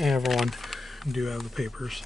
Everyone, do have the papers.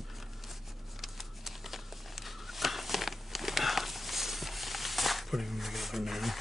Putting them together now.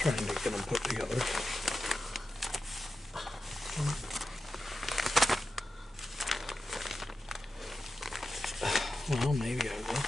Trying to get them put together. Well, maybe I will.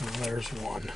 Well, there's one.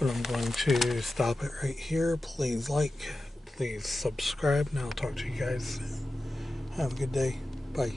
But I'm going to stop it right here. Please like, please subscribe, and I'll talk to you guys. Have a good day. Bye.